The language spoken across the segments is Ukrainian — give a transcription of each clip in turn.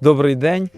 Добрий день,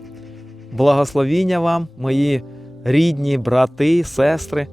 благословіння вам, мої рідні брати, сестри.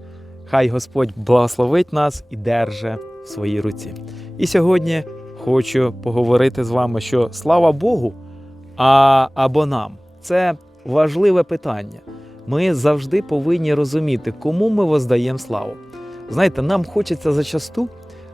Хай Господь благословить нас і держи в своїй руці. І сьогодні хочу поговорити з вами, що слава Богу, а або нам це важливе питання. Ми завжди повинні розуміти, кому ми воздаємо славу. Знаєте, нам хочеться зачасту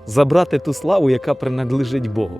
забрати ту славу, яка принадлежить Богу.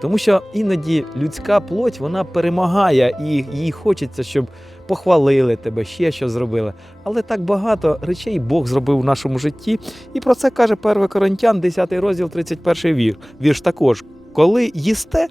Тому що іноді людська плоть вона перемагає, і їй хочеться, щоб похвалили тебе, ще що зробили. Але так багато речей Бог зробив в нашому житті. І про це каже 1 Коринтян, 10 розділ, 31 вір. Вірш також. Коли їсте,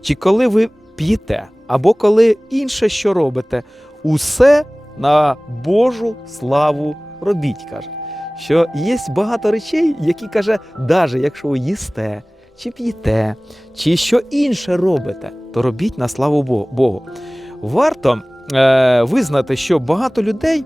чи коли ви п'єте, або коли інше що робите, усе на Божу славу робіть, каже. Що є багато речей, які каже, навіть якщо ви їсте, чи п'єте, чи що інше робите, то робіть на славу Богу. Варто е, визнати, що багато людей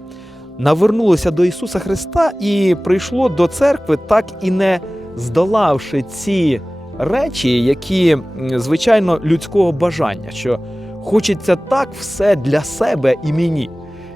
навернулося до Ісуса Христа і прийшло до церкви, так і не здолавши ці речі, які, звичайно, людського бажання, що хочеться так все для себе і мені.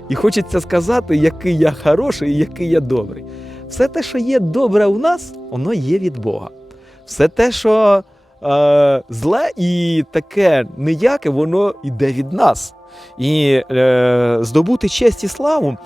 І хочеться сказати, який я хороший і який я добрий. Все те, що є добре у нас, воно є від Бога. Все те, що е, зле і таке ніяке, воно йде від нас. І е, здобути честь і славу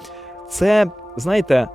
це, знаєте, е,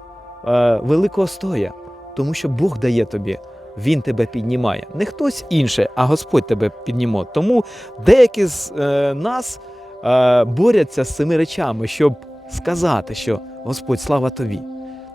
великого стоя, тому що Бог дає тобі. Він тебе піднімає. Не хтось інший, а Господь тебе підніме. Тому деякі з е, нас е, борються з цими речами, щоб сказати, що Господь, слава тобі.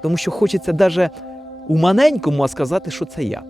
Тому що хочеться навіть у маленькому сказати, що це я.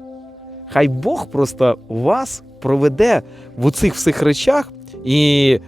Хай Бог просто вас проведе в цих всіх речах і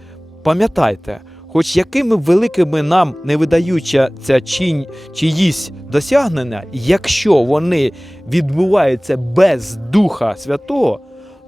пам'ятайте, хоч якими великими нам не видаються ця чинь, чиїсь досягнення, якщо вони відбуваються без Духа Святого,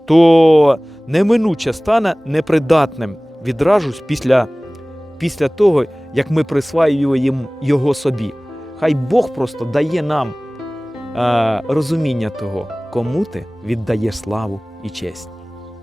то неминуче стане непридатним відразу після, після того, як ми присваюємо його собі. Хай Бог просто дає нам е, розуміння того, кому ти віддаєш славу і честь.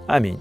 Амінь.